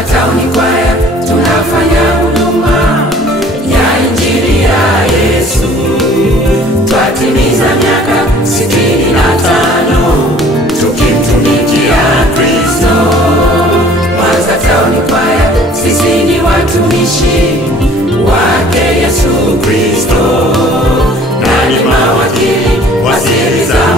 hata unikwai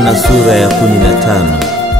Yohana sura ya 15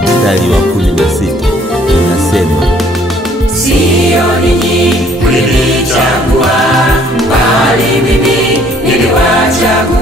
mstari wa 16 inasema, sio ninyi mlinichagua, bali mimi niliwachagua.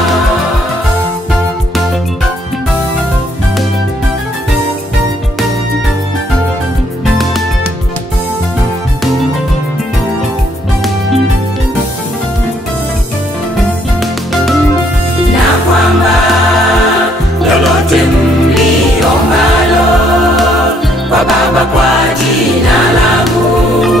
kwa Baba kwa jina langu,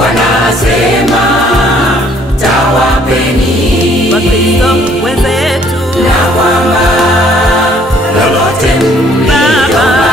wanasema tawapeni. Wenzetu, na kwamba lolote mliomba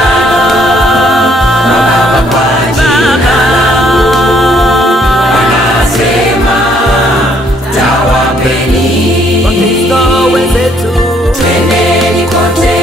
Wakristo wenzetu, twendeni kote.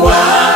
wow.